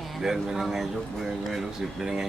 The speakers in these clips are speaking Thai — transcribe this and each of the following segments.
หมเดินเป็นยังไงยกมือมือรู้สึกเป็นยังไง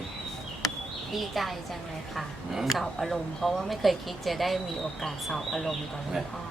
ดีใจจังเลยค่ะอืม สอบอารมณ์ เพราะว่าไม่เคยคิดจะได้มีโอกาสสอบอารมณ์กับหลวงพ่อ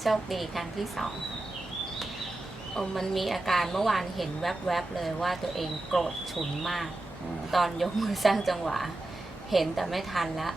โชคดีครั้งที่สองเออมันมีอาการเมื่อวานเห็นแวบๆเลยว่าตัวเองโกรธฉุนมาก อืมตอนยกมือสร้างจังหวะ เห็นแต่ไม่ทันละ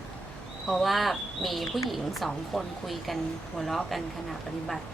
เพราะว่ามีผู้หญิงสองคนคุยกันหัวเราะกันขณะปฏิบัติ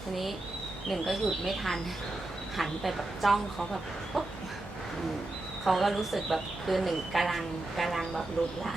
ทีนี้หนึ่งก็หยุดไม่ทัน หันไปแบบจ้องเขาแบบปุ๊บอืมเขาก็รู้สึกแบบคือหนึ่งกำลังกำลังแบบหลุดละ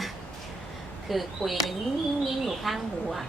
คือคุยกันนิ่งๆอยู่ข้างหูอะ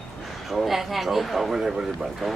เขาแต่แทนเขาที่เขาไม่ได้ปฏิบัติเขา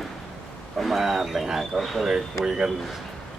เขามาแต่งงานเขาก็เลยคุยกัน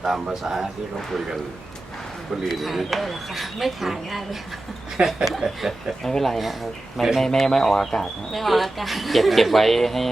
ตามภาษาที่เขาคุยกัน คนอื่นอย่างถ่ายนี้ด้วยเหรอคะไม่ถ่ายง่ายเลยค่ะไม่เป็นไรฮะไม่ไม่ไม่ไม่ออกอากาศนะไม่ออกอาการเก็บเก็บไว้ให้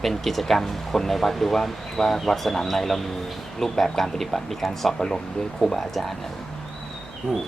เป็นกิจกรรมคนในวัดดูว่าว่าวัดสนามในเรามีรูปแบบการปฏิบัติมีการสอบอารมณ์ด้วยครูบาอาจารย์อะไรอืม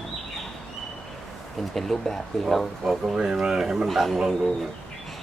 เป็นเป็นรูปแบบคือเราเราบอกเขาไปมาให้มันดังลองดู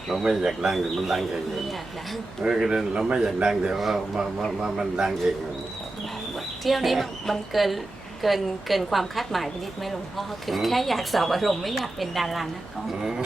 เราไม่อยากดังแต่มันดังเองไม่อยากดังเออก็เลยเราไม่อยากดังแต่ว่ามามามามันดังเองเที่ยวนี้มันมันเกิน เกินเกินความคาดหมายไปนิดไหมหลวงพ่อคือแค่อยากสอบอารมณ์ไม่อยากเป็นดารานะก็อืม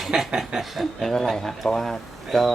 ไม่เป็นไรฮะเพราะว่าก็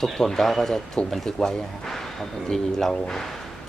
ทุกคนก็ก็จะถูกบันทึกไว้อะฮะเพราะบางทีเรา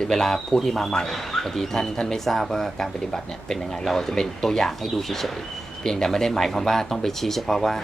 เวลาผู้ที่มาใหม่บางทีท่านท่านไม่ทราบว่าการปฏิบัติเนี่ยเป็นยังไงเราจะเป็นตัวอย่างให้ดูเฉยๆเพียงแต่ไม่ได้หมายความว่าต้องไปชี้เฉพาะว่า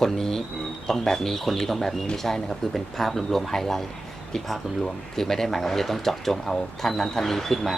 คนนี้อืมต้องแบบนี้คนนี้ต้องแบบนี้ไม่ใช่นะครับ คือเป็นภาพรวมๆไฮไลท์ที่ภาพรวมๆคือไม่ได้หมายความว่าจะต้องเจาะจงเอาท่านนั้นท่านนี้ขึ้นมา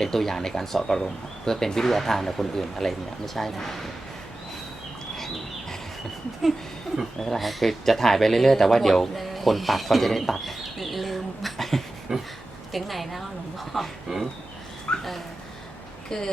เป็นตัวอย่างในการสอบอารมณ์ครับเพื่อเป็นวิทยาทานกับคนอื่นอะไรเนี่ยไม่ใช่นะไม่เป็นไรครับคือจะถ่ายไปเรื่อยๆ แต่ว่าเดี๋ยวคนตัดเขาจะได้ตัด ลืม ถึงไหนแล้วหลวงพ่ออืมเออคือ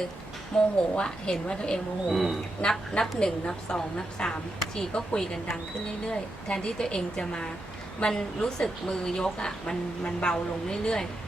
โมโหอะเห็นว่าตัวเองโมโหอืมนับนับหนึ่งนับสองนับสามทีก็คุยกันดังขึ้นเรื่อยๆ แทนที่ตัวเองจะมา มันรู้สึกมือยกอะมันมันเบาลงเรื่อยๆ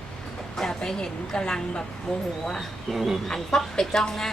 แต่ไปเห็นกำลังแบบโมโหอะอืมหันปั๊บไปจ้องหน้า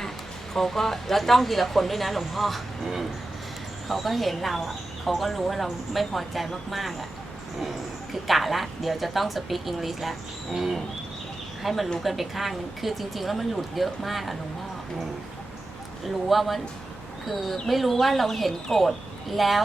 เขาก็แล้วจ้องทีละคนด้วยนะหลวงพ่ออืมเขาก็เห็นเราอะเขาก็รู้ว่าเราไม่พอใจมากๆอะอืมคือกะละ เดี๋ยวจะต้อง speak English แล้วอืมให้มันรู้กันไปข้างนึงคือจริง ๆ แล้วมันหลุดเยอะมากอะหลวงพ่ออืมรู้ว่าว่าคือไม่รู้ว่าเราเห็นโกรธแล้ว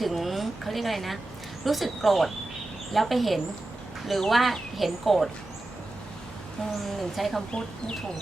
ถึงเขาเรียกอะไรนะ รู้สึกโกรธแล้วไปเห็น หรือว่าเห็นโกรธอืม หนึ่งใช้คำพูดไม่ถูก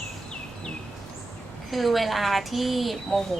คือเวลาที่โมโห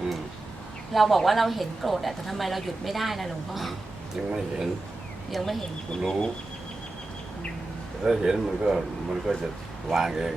อืมเราบอกว่าเราเห็นโกรธอะแต่ทำไมเราหยุดไม่ได้ล่ะหลวงพ่อยังไม่เห็นยังไม่เห็นรู้อืมถ้าเห็นมันก็มันก็จะวางเอง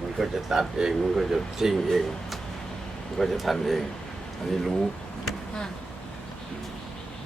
มันก็จะตัดเอง มันก็จะทิ้งเอง มันก็จะทันเอง อันนี้รู้อะ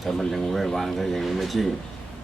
ถ้ามันยังไม่วางถ้ายังไม่ทิ้ง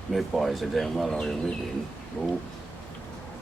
ไม่ปล่อยแสดงว่าเรายังไม่เห็นรู้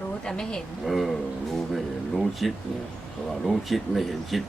รู้แต่ไม่เห็น เออ รู้ไม่เห็นรู้คิดเนี่ยเพราะว่ารู้คิดไม่เห็นคิด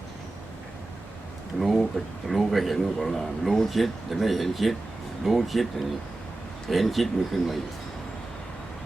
รู้ก็รู้ก็เห็นก่อนละรู้คิดแต่ไม่เห็นคิด รู้คิดอย่างนี้เห็นคิดมันขึ้นมาอีก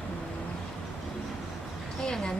อืมถ้าอย่างนั้น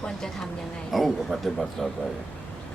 ควรจะทำยังไง เอาก็ปฏิบัติต่อไป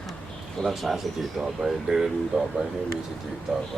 ค่ะ ก็รักษาสติต่อไป เดินต่อไปให้มีสติต่อไป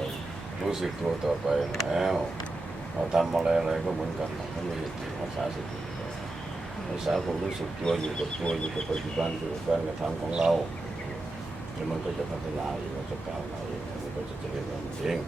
รู้สึกตัวต่อไปแล้วเราทำอะไรอะไรก็เหมือนกันถ้ามีสติรักษาสติต่อไป รักษาความรู้สึกตัวอยู่กับตัวอยู่กับปัจจุบันอยู่กับการกระทำของเราแล้วมันก็จะพัฒนาเองมันจะก้าวหน้าเองมันก็จะเจริญของมันเอง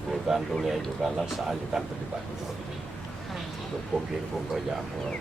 อยู่การดูแลอยู่การรักษาอยู่การปฏิบัติของเราเองค่ะกับความเพียรความพยายามของเรา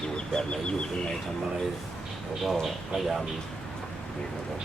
อยู่แบบไหนอยู่ยังไงทำอะไรเราก็พยายามนี่นะครับ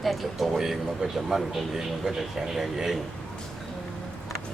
แต่จริจะงโตเองมันก็จะมั่นคงเองมันก็จะแข็งแรงเองอืม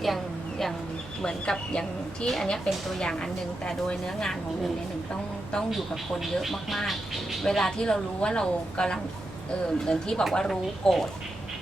อย่างอย่าง เหมือนกับอย่างที่อันเนี้ยเป็นตัวอย่างอันหนึง แต่โดยเนื้องานของหนึ่งในยหนึ่งต้องต้องอยู่กับคนเยอะมากๆ เวลาที่เรารู้ว่าเรากำลังเออเหมือนที่บอกว่ารู้โกรธ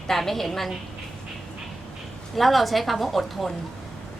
แต่ไม่เห็นมัน แล้วเราใช้คำว่าอดทน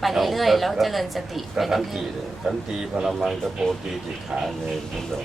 ไปเรื่อยๆแล้วเจริญสติไปก็ขันเรื่ตีอยเลยขันตีพลังมังตะโพตีจิตขาเนี่ยผมบอก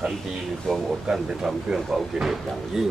ขันตีคือความอดกั้นเป็นความเครื่องเผากิเลสอย่างยิ่ง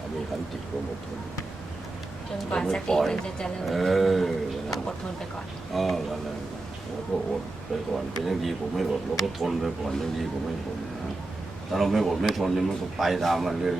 อันนี้ขันติความอดทนๆ จนกว่าสติมันจะเจริญเออต้องอดทนไปก่อนอ๋อแล้วนั่นเราก็อดไปก่อนเป็นยังดีผมไม่อดเราก็ทนไปก่อนยังดีผมไม่ทนนะถ้าเราไม่อดไม่ทนเนี่ยมันก็ไปตามมันเรื่อย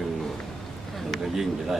ๆมันก็ยิ่งจะได้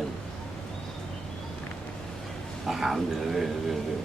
อาหารไปเรื่อยๆเรื่อย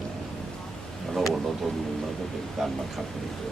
ๆถ้าเราอดเราทนมันก็เป็นการบังคับไปเรื่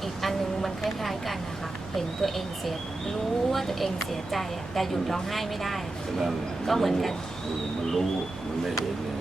อยๆอีกอันนึงมันคล้ายๆกันนะคะเห็นตัวเองเสียรู้ว่าตัวเองเสียใจอะแต่หยุดร้องไห้ไม่ได้อะ ก็นั่นแหละก็เหมือนกันเออมันรู้ มันไม่เห็นเลย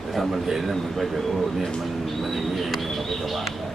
แต่ถ้ามันเห็นน่ะมันก็จะโอ้เนี่ยมันมันอย่างนี้เองเราก็จะวางได้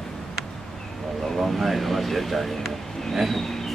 เราเราร้องไห้เราก็เสียใจนะ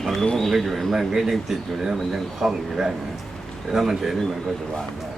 มันรู้มันก็อยู่ในมันก็ยังติดอยู่เนี่ยมันยังคล้องอยู่ได้นะแต่ถ้ามันเห็นนี่มันก็จะวางได้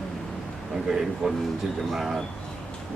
อืมมันก็เห็นคนที่จะมา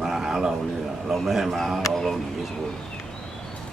มาหาเราเนี่ยเราไม่ให้มาหาเราเราหนีสู้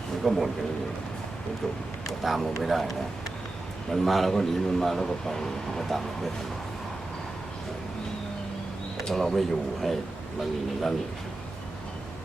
มันก็หมดกันเลยก็จบก็ตามเราไม่ได้นะมันมาแล้วก็หนีมันมาแล้วก็ไปมันก็ตามเราไม่ทันแต่ถ้าเราไม่อยู่ให้มันนั่น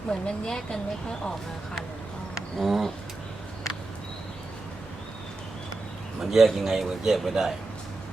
เหมือนมันแยกกันไม่ค่อยออกอะค่ะหลวงพ่ออืมมันแยกยังไงมันแยกไม่ได้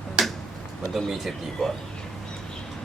อืมมันต้องมีสติก่อน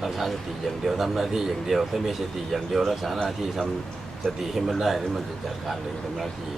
รักษาสติอย่างเดียวทำหน้าที่อย่างเดียว ถ้ามีสติอย่างเดียวรักษาหน้าที่ทำ สติให้มันได้แล้วมันจะจัดการเลยทำหน้าที่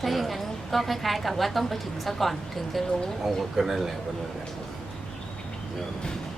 ถ้าอย่างนั้นก็คล้าย ๆ กับว่าต้องไปถึงซะก่อนถึงจะรู้เอาก็นั่นแหละก็นั่นแหละเนี่ย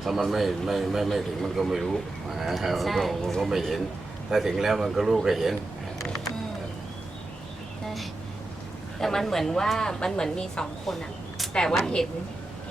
ถ้ามันไม่ไม่ไม่ไม่ถึงมันก็ไม่รู้อ่ามันก็มันก็ไม่เห็น ถ้าถึงแล้วมันก็รู้ก็เห็นอืมใช่แต่มันเหมือนว่ามันเหมือนมีสองคนอะแต่ว่าเห็น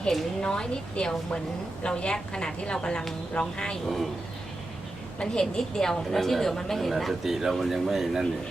เห็นน้อยนิดเดียวเหมือนเราแยกขณะที่เรากำลังร้องไห้อยู่อื มันเห็นนิดเดียวแล้วที่เหลือมันไม่เห็นและสติเรามันยังไม่นั่นเนี่ย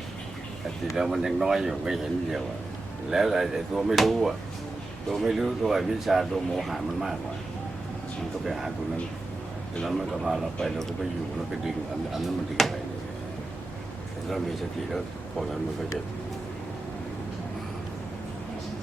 สติเรามันยังน้อยอยู่ไม่เห็นเดียวแล้วไอ้ตัวไม่รู้อะตัวไม่รู้ตัวไอ้วิชาตัวโมหะมันมากกว่ามันก็ไปหาตัวนั้นแต่นั้นมันก็พาเราไปเราก็ไปอยู่เราไปดึงอันอันนั้นมันดึงไปเนี่ยเรามีสติแล้วพวกนั้นมันก็จะ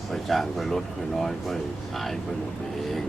ค่อยจางค่อยลดค่อยน้อยค่อยหายค่อยหมดไปเอง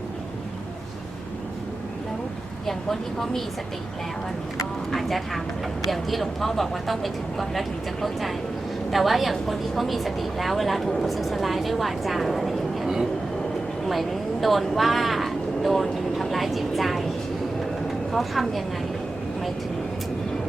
อย่างคนที่เขามีสติแล้วอะหลวงพ่ออาจจะถามอย่างที่หลวงพ่อบอกว่าต้องไปถึงก่อนแล้วถึงจะเข้าใจ แต่ว่าอย่างคนที่เขามีสติแล้วเวลาถูกประทุษร้ายด้วยวาจาอะไรอย่างเงี้ยอืมเหมือนโดนว่าโดนทำร้ายจิตใจเขาทำยังไงหมายถึง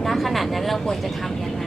ณขนาดนั้นเราควรจะทำยังไง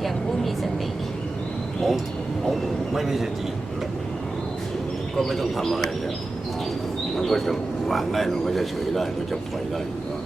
อย่างผู้มีสติผมผมไม่มีสติก็ไม่ต้องทำอะไรแล้ว มันก็จะวางได้มันก็จะเฉยได้มันจะปล่อยได้ก็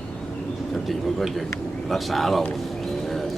สติมันก็จะรักษาเราเออ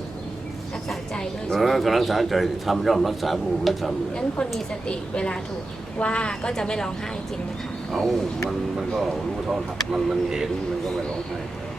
รักษาใจด้วยเอใช่ไหมอก็รักษาใจทำย่อมรักษาผู้ไม่ทำเลยงั้นคนมีสติเวลาถูกว่าก็จะไม่ร้องไห้จริงไหมคะเอามันมันก็รู้เท่าทันมันมันเห็นมันก็ไม่ร้องไห้แล้ว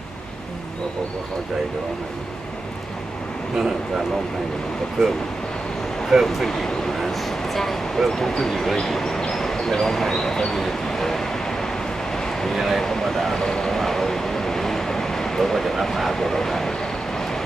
อืมก็ก็ก็เข้าใจจะร้องไห้เออการร้องไห้เนี่ยมันก็เพิ่มเพิ่มขึ้นอีกนะ ใช่เพิ่มทุกข์ขึ้นอีกเลยอีกไม่ร้องไห้แต่ก็มีสติเลย มีอะไรเข้ามาด่าเราเราว่าเราอย่างนี้อย่างนี้เราก็จะรักษาตัวเราได้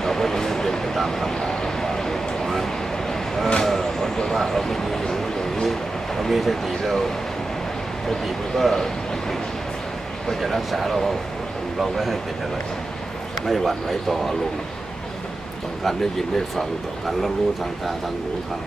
เราก็จะไม่เป็นไปตามคำด่าคำว่าเลยนะเออคนจะว่าเราไม่ดีอย่างนี้อย่างนี้เรามีสติเราสติมันก็ก็จะรักษาเราเราไม่ให้เป็นอะไรไม่หวั่นไหวต่ออารมณ์ต่อการได้ยินได้ฟังต่อการรับรู้ทางตาทางหูทาง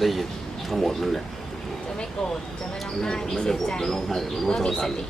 ได้ยินทั้งหมดนั่นแหละ ไม่โกรธจะไม่ร้องไห้ไม่ไม่เสีได้ยบ่นใจไม่ร้องไห้แต่รู้ก็เท่ามีสทันติ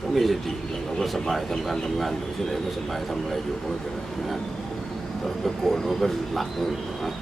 ก็มีสติเราก็สบายทำการทำงานอยู่ที่ไหนก็สบายทำอะไรอยู่ก็ไม่เป็นไรนะแต่ก็โกรธมันก็หนักเลยนะ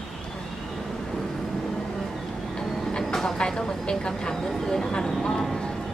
อันต่อไปก็เหมือนเป็นคำถามพื้นๆนะคะหลวงพ่อ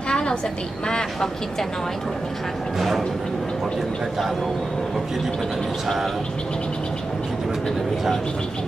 ถ้าเราสติมากความคิดจะน้อยถูกไหมคะแล้วความคิดมันกระจายลงความคิดที่เป็นอวิชชาแล้วความคิดที่มันเป็นอวิชชาที่มันปรุง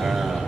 อ่ามันโม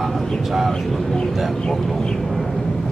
หะอวิชาที่มันงงแต่งความหลง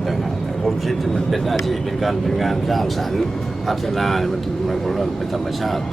แต่างแต่ความคิดที่มันเป็นหน้าที่เป็นการเป็นงานสร้างสรรค์พัฒนาเนี่ยมันมันคนละเป็นธรรมชาติ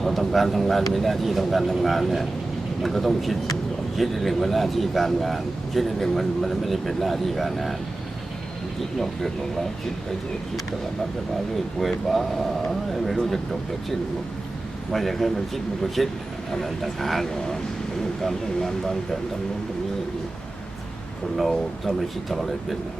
เราทำการทำงานมีหน้าที่ทำการทำงานเนี่ยมันก็ต้องคิดคิดในหนึ่งมันหน้าที่การงาน คิดในหนึ่งมันมันไม่ได้เป็นหน้าที่การงานคิดนอกเกิดของเราคิดไปทั่วคิดไปมาไปมาเรื่อยเปื่อยไปไม่รู้จะจบจะสิ้นไม่อยากให้มันคิดมันก็คิดอันนั้นต่างหากเหรอเรื่องการทำงานบางแผนทำนู้นทำนี้ คนเราถ้าไม่คิดทำอะไรเป็นนะ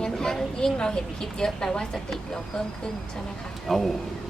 งั้นถ้ายิ่งเราเห็นคิดเยอะแปลว่าสติเราเพิ่มขึ้นใช่ไหมคะเอา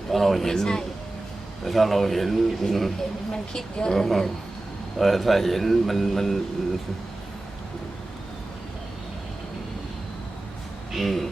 ถ้าเราเห็นไม่ใช่แต่ถ้าเราเห็นเห็นมันคิดเยอะเอเลอยเออถ้าเห็นมันมันอืม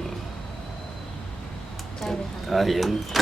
ใช่ไหมคะถ้าเห็นดูค่ะ